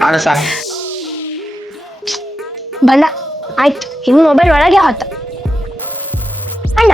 ಸಾಕು. ಬಂದ. ಆಯ್ತು. ಇನ್ನು ಮೊಬೈಲ್ ಒಳಗೆ ಹೊತ್ತ. ಅಣ್ಣ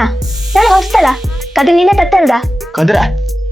ನಾಳೆ ಹೊಸ್ತಲ್ಲ ಕತೆ ನೀನೇ ತತ್ತಲ್ದ? ಕದ್ರೆ?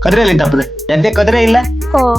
ಕದ್ರೆಯಲ್ಲಿ ತಪ್ಪದೆ? ಎಂತೆ ಕದ್ರೆ ಇಲ್ಲ? ಓ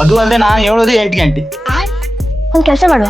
ಅದು ಅಲ್ಲದೆ ನಾನು ಹೇಳೋದು ಎಂಟು ಗಂಟೆ. ಒಂದು ಕೆಲಸ ಮಾಡುವ.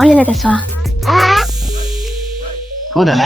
ಆನ್ಲೈನ್ ತರ್ಸುವ ಹೌದಲ್ಲ?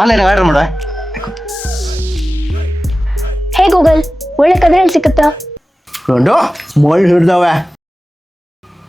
ಆನ್ಲೈನ್ ಆರ್ಡರ್ ಮಾಡುವ? ಹೇ ಗೂಗಲ್ ಒಳ್ಳೆ ಕದ್ರೆ ಎಲ್ಲಿ ಸಿಕ್ಕುತ್ತಾ? ನೋಡು ಮೊಳ್ ಹಿಡ್ದವೆ.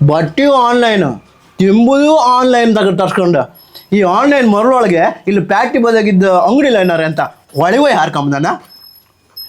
ಬಟ್ಟೆ ಆನ್ಲೈನ್ ತಿಂಬುದು ಆನ್ಲೈನ್ ತಗ ತರ್ಸ್ಕೊಂಡು. ಈ ಆನ್ಲೈನ್ ಮರಳೊಳಗೆ ಇಲ್ಲಿ ಪ್ಯಾಟಿ ಬದಾಗಿದ್ದ ಅಂಗಡಿ ಲೈನರ್ ಅಂತ. ಒಳಗೆ ಹಾರ್ಕೊಂಬುದನ್ನ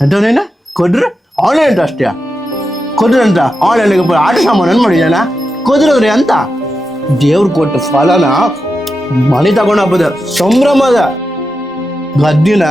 ಎಂತ ನೀನು? ಕೊಡ್ರಿ ಆನ್ಲೈನ್ ಅಷ್ಟೇ. ಕೊಡ್ರಿ ಅಂತ. ಆನ್ಲೈನ್ಗೆ ಬ- ಆಟ ಸಾಮಾನು ಏನು ಮಾಡಿದಾನ ಕೊದ್ರದ್ರಿ ಅಂತ ದೇವ್ರು ಕೊಟ್ಟ ಫಲನ ಮನೆ ತಗೊಂಡು ಹಬ್ಬದ ಸಂಭ್ರಮದ ಗದ್ದಿನ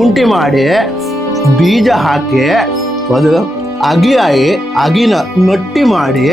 ಉಂಟಿ ಮಾಡಿ ಬೀಜ ಹಾಕಿ ಅದು ಅಗಿ ಆಯಿ ಅಗಿನ ನಟ್ಟಿ ಮಾಡಿ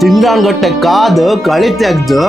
ತಿಂಗಾಣ್ಗಟ್ಟೆ ಕಾದು ಕಳಿ ತೆಗ್ದು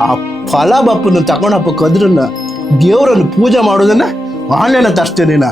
ಆ ಫಲ ಬಪ್ಪನ ತಗೊಂಡಪ್ಪ ಕದ್ರನ್ನ ದೇವ್ರನ್ನ ಪೂಜೆ ಮಾಡೋದನ್ನ ಆನ್ಲೈನ್ ತರ್ಸ್ತೀನಿ ನಾ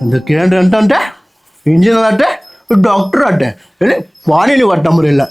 ಅದಕ್ಕೆ ಏನ್ರಿ ಅಂತಂತೆ ಇಂಜಿನಿಯರ್ ಅಟ್ಟೆ ಡಾಕ್ಟ್ರ್ ಅಟ್ಟೆ ಇಲ್ಲಿ ವಾಣಿನಿ ಒಟ್ಟಂಬರಿಲ್ಲ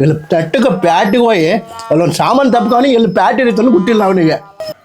ಇಲ್ಲಿ ತಟ್ಟಕ್ಕೆ ಪ್ಯಾಟಿಗೆ ಹೋಗಿ ಅಲ್ಲೊಂದು ಸಾಮಾನು ತಪ್ಕೊಂಡು ಇಲ್ಲಿ ಪ್ಯಾಟ್ ಇರುತ್ತಲ್ಲ ಗೊತ್ತಿಲ್ಲ ಅವನಿಗೆ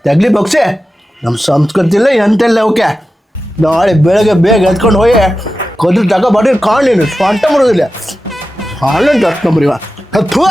ತಗ್ಲಿ ಬಗ್ಸೆ ನಮ್ಮ ಸಂಸ್ಕೃತಿ ಇಲ್ಲ ಎಂತೆಲ್ಲ ಓಕೆ ನಾಳೆ ಬೆಳಗ್ಗೆ ಬೇಗ ಎತ್ಕೊಂಡು ಹೋಗಿ ಕದ್ರ ತಗೋ ಬಡ್ರಿ ಕಾಣೀನು ಸ್ವಂತ ಬರೋದಿಲ್ಲ ಆನ್ಲೈನ್ ತರ್ಸ್ ನಂಬರ್ ಇವ ಹತ್ತು.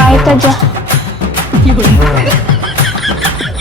ಆಯ್ತಜ್ಜ.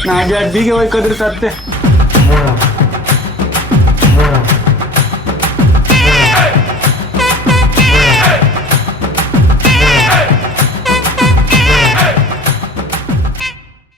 ನಾ ಅಡ್ಡಿಗೆ ಹೋಯ್ಕೋದ್ರಿ ಕದ್ರೆ ತತ್ತೆ